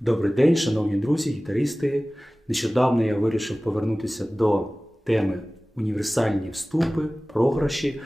день, шановні друзі, гітаристи. Нещодавно я вирішив повернутися до теми універсальні вступи, програші,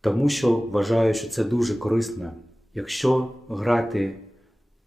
тому що вважаю, що це дуже корисно. Якщо грати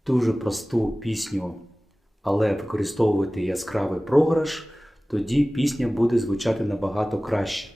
дуже просту пісню, але використовувати яскравий програш, тоді пісня буде звучати набагато краще.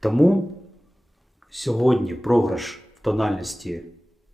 Тому сьогодні програш в тональності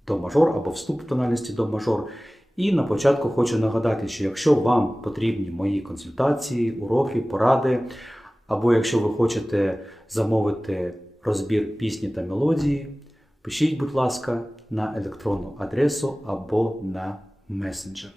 до мажор або вступ в тональності до мажор. І на початку хочу нагадати, що якщо вам потрібні мої консультації, уроки, поради, або якщо ви хочете замовити розбір пісні та мелодії, пишіть, будь ласка, на електронну адресу або на месенджер.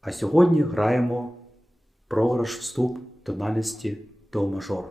А сьогодні граємо програш вступ тональності до мажор.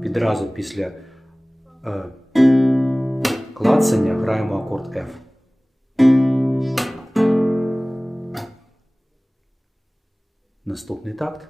Відразу після е, клацання граємо акорд F. Наступний такт.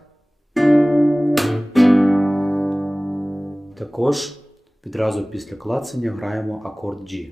Також відразу після клацання граємо акорд G.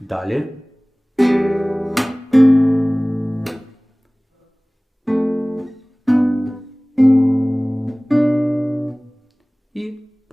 Далі.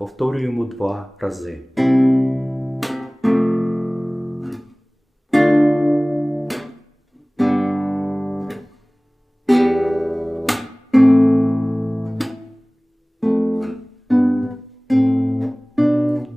Повторюємо два рази.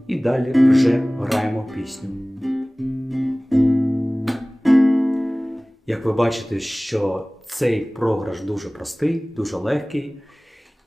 І далі вже граємо пісню. Як ви бачите, що цей програш дуже простий, дуже легкий.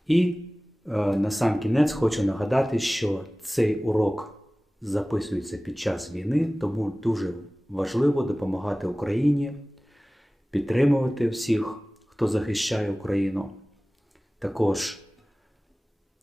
І на сам кінець хочу нагадати, що цей урок записується під час війни, тому дуже важливо допомагати Україні, підтримувати всіх, хто захищає Україну. Також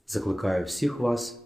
закликаю всіх вас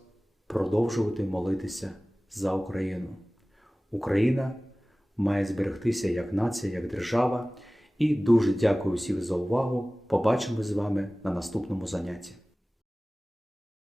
продовжувати молитися за Україну. Україна має зберегтися як нація, як держава. І дуже дякую всіх за увагу. Побачимо з вами на наступному занятті.